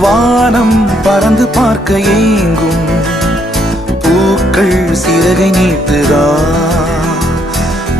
வானம் பறந்து பார்க்க ஏங்கும். பூக்கள் சிறகை நீட்டுதா.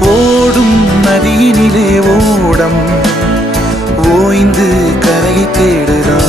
ஓடும் நதியினிலே ஓடம். ஓய்ந்து கரையை தேடுதா.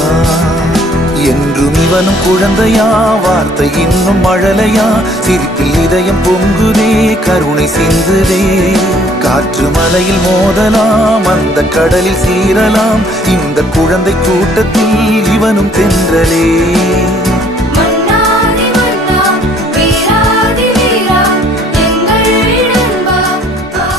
என்றும் இவனும் குழந்தையா வார்த்தை இன்னும் மழலையா சிரிப்பில் இதயம் பொங்குதே கருணை சிந்துதே. காற்று மலையில் மோதலாம் அந்த கடலில் சீரலாம் இந்த குழந்தை கூட்டத்தில் இவனும் தென்றலே.